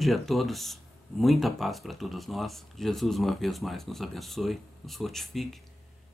dia a todos, muita paz para todos nós. Jesus, uma vez mais, nos abençoe, nos fortifique.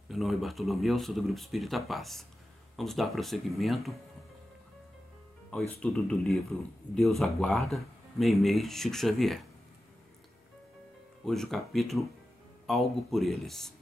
Meu nome é Bartolomeu, sou do Grupo Espírita Paz. Vamos dar prosseguimento ao estudo do livro Deus Aguarda, Meimei Chico Xavier. Hoje o capítulo Algo por Eles.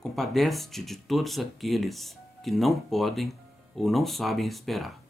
Compadece-te de todos aqueles que não podem ou não sabem esperar.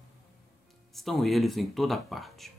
Estão eles em toda parte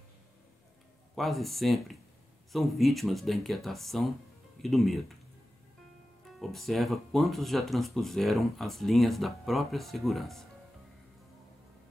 quase sempre são vítimas da inquietação e do medo. Observa quantos já transpuseram as linhas da própria segurança.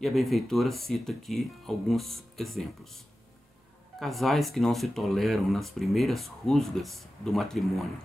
E a benfeitora cita aqui alguns exemplos. Casais que não se toleram nas primeiras rusgas do matrimônio.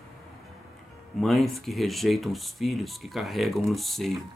Mães que rejeitam os filhos que carregam no seio.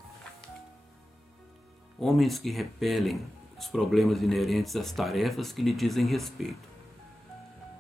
Homens que repelem os problemas inerentes às tarefas que lhe dizem respeito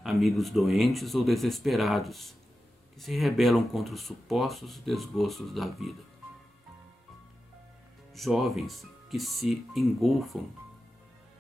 amigos doentes ou desesperados, que se rebelam contra os supostos desgostos da vida. Jovens que se engolfam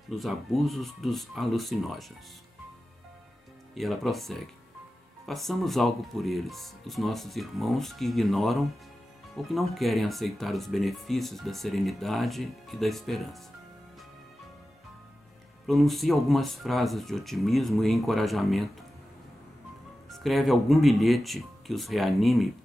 nos abusos dos alucinógenos. E ela prossegue: Façamos algo por eles, os nossos irmãos que ignoram ou que não querem aceitar os benefícios da serenidade e da esperança pronuncia algumas frases de otimismo e encorajamento. Escreve algum bilhete que os reanime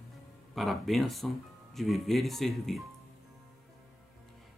para a bênção de viver e servir.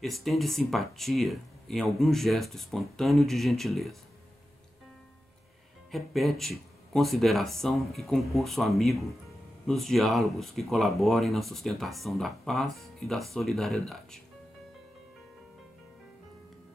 Estende simpatia em algum gesto espontâneo de gentileza. Repete consideração e concurso amigo nos diálogos que colaborem na sustentação da paz e da solidariedade.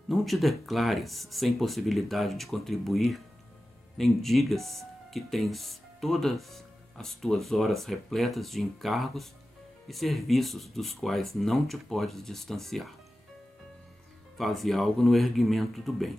Não te declares sem possibilidade de contribuir, nem digas que tens todas as tuas horas repletas de encargos e serviços dos quais não te podes distanciar. Faze algo no erguimento do bem.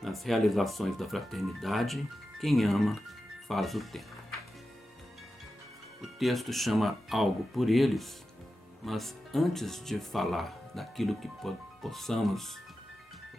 Nas realizações da fraternidade, quem ama faz o tempo. O texto chama algo por eles, mas antes de falar daquilo que possamos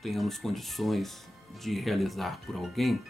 tenhamos condições de realizar por alguém,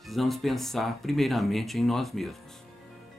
precisamos pensar primeiramente em nós mesmos.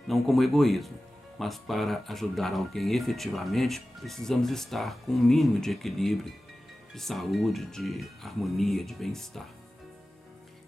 Não como egoísmo, mas para ajudar alguém efetivamente, precisamos estar com um mínimo de equilíbrio, de saúde, de harmonia, de bem-estar.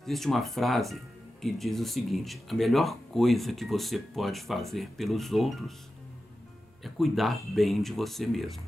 Existe uma frase que diz o seguinte: a melhor coisa que você pode fazer pelos outros é cuidar bem de você mesmo.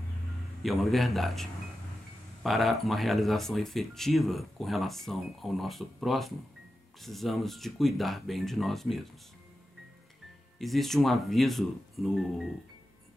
E é uma verdade para uma realização efetiva com relação ao nosso próximo, precisamos de cuidar bem de nós mesmos. Existe um aviso no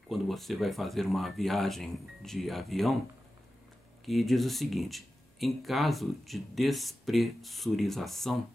quando você vai fazer uma viagem de avião que diz o seguinte: em caso de despressurização,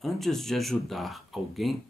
antes de ajudar alguém,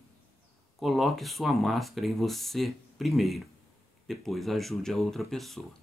coloque sua máscara em você primeiro, depois ajude a outra pessoa.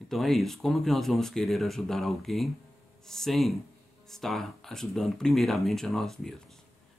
Então é isso. Como que nós vamos querer ajudar alguém sem estar ajudando primeiramente a nós mesmos?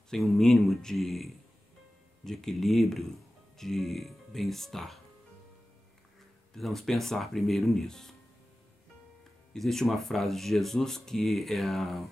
Sem um mínimo de, de equilíbrio, de bem-estar. Precisamos pensar primeiro nisso. Existe uma frase de Jesus que é a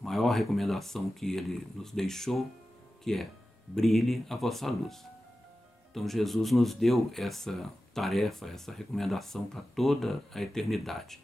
maior recomendação que ele nos deixou, que é: brilhe a vossa luz. Então Jesus nos deu essa tarefa, essa recomendação para toda a eternidade.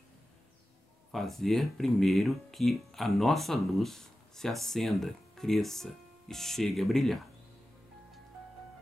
Fazer primeiro que a nossa luz se acenda, cresça e chegue a brilhar.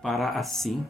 Para assim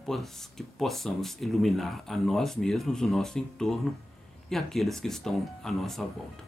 que possamos iluminar a nós mesmos, o nosso entorno e aqueles que estão à nossa volta.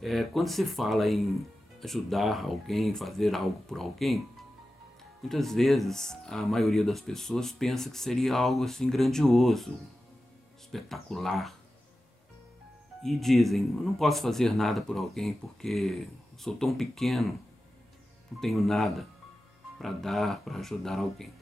É, quando se fala em ajudar alguém, fazer algo por alguém, Muitas vezes a maioria das pessoas pensa que seria algo assim grandioso, espetacular. E dizem: não posso fazer nada por alguém porque sou tão pequeno, não tenho nada para dar, para ajudar alguém.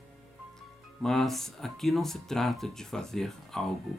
Mas aqui não se trata de fazer algo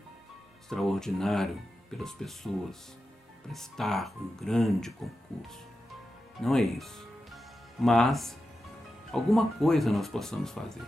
extraordinário pelas pessoas, prestar um grande concurso. Não é isso. Mas alguma coisa nós possamos fazer.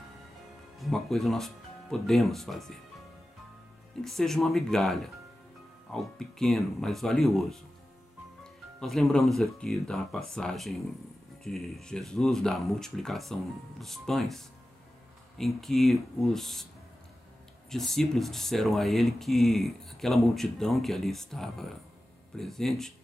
Alguma coisa nós podemos fazer. Nem que seja uma migalha, algo pequeno, mas valioso. Nós lembramos aqui da passagem de Jesus, da multiplicação dos pães, em que os discípulos disseram a ele que aquela multidão que ali estava presente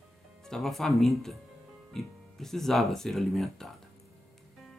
estava faminta e precisava ser alimentada.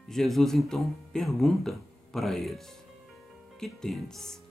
Jesus então pergunta para eles: Que tendes?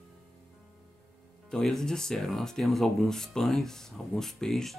Então eles disseram: Nós temos alguns pães, alguns peixes.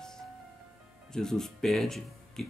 Jesus pede que,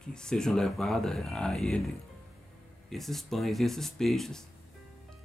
que sejam levados a ele esses pães e esses peixes.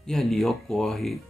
E ali ocorre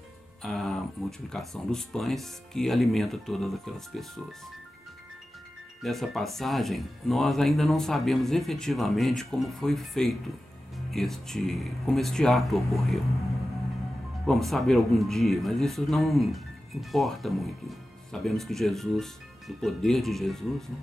a multiplicação dos pães que alimenta todas aquelas pessoas. Nessa passagem, nós ainda não sabemos efetivamente como foi feito este, como este ato ocorreu. Vamos saber algum dia, mas isso não importa muito. Sabemos que Jesus, do poder de Jesus, né?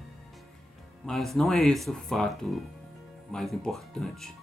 mas não é esse o fato mais importante.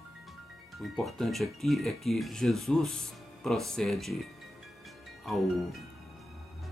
O importante aqui é que Jesus procede ao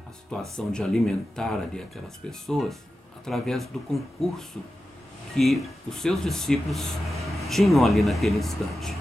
a situação de alimentar ali aquelas pessoas através do concurso que os seus discípulos tinham ali naquele instante.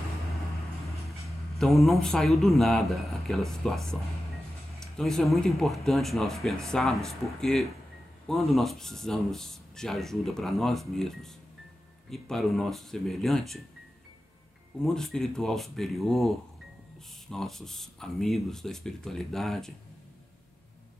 Então não saiu do nada aquela situação. Então isso é muito importante nós pensarmos, porque quando nós precisamos de ajuda para nós mesmos e para o nosso semelhante, o mundo espiritual superior, os nossos amigos da espiritualidade,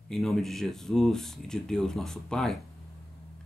em nome de Jesus e de Deus nosso Pai,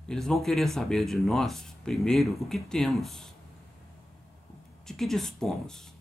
eles vão querer saber de nós, primeiro, o que temos, de que dispomos.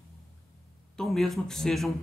Então, mesmo que sejam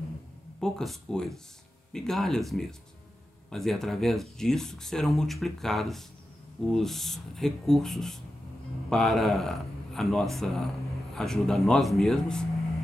poucas coisas, migalhas mesmo, mas é através disso que serão multiplicados os recursos para a nossa ajuda a nós mesmos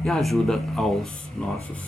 e ajuda aos nossos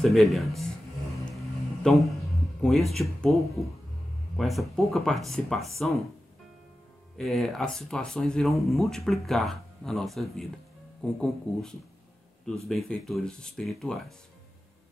semelhantes. Então, com este pouco, com essa pouca participação, é, as situações irão multiplicar na nossa vida com o concurso dos benfeitores espirituais.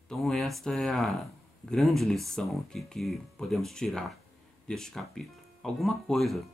Então, esta é a grande lição que, que podemos tirar deste capítulo. Alguma coisa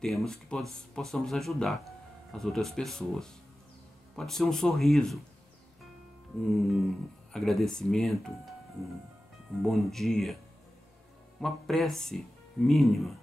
temos que possamos ajudar as outras pessoas Pode ser um sorriso, um agradecimento, um, um bom dia, uma prece mínima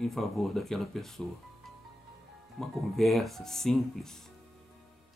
em favor daquela pessoa. Uma conversa simples,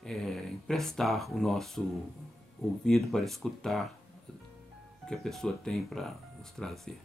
é, emprestar o nosso ouvido para escutar o que a pessoa tem para nos trazer.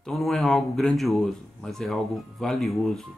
Então não é algo grandioso, mas é algo valioso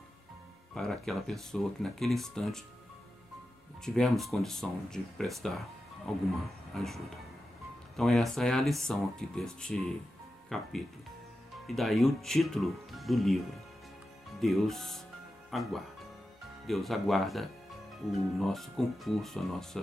para aquela pessoa que naquele instante tivermos condição de prestar alguma ajuda. Então essa é a lição aqui deste capítulo. E daí o título do livro, Deus aguarda. Deus aguarda o nosso concurso, a nossa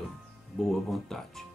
boa vontade.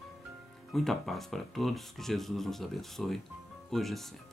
Muita paz para todos, que Jesus nos abençoe, hoje e sempre.